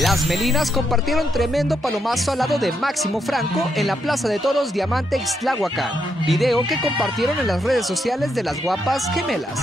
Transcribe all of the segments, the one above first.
Las Melinas compartieron tremendo palomazo al lado de Máximo Franco en la Plaza de Toros Diamante Ixtlahuacán, video que compartieron en las redes sociales de las guapas gemelas.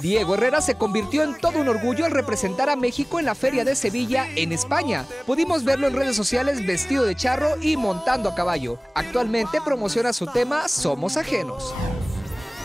Diego Herrera se convirtió en todo un orgullo al representar a México en la Feria de Sevilla, en España. Pudimos verlo en redes sociales vestido de charro y montando a caballo. Actualmente promociona su tema Somos Ajenos.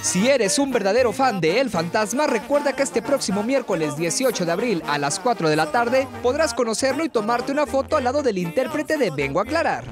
Si eres un verdadero fan de El Fantasma, recuerda que este próximo miércoles 18 de abril a las 4 de la tarde podrás conocerlo y tomarte una foto al lado del intérprete de Vengo a Aclarar.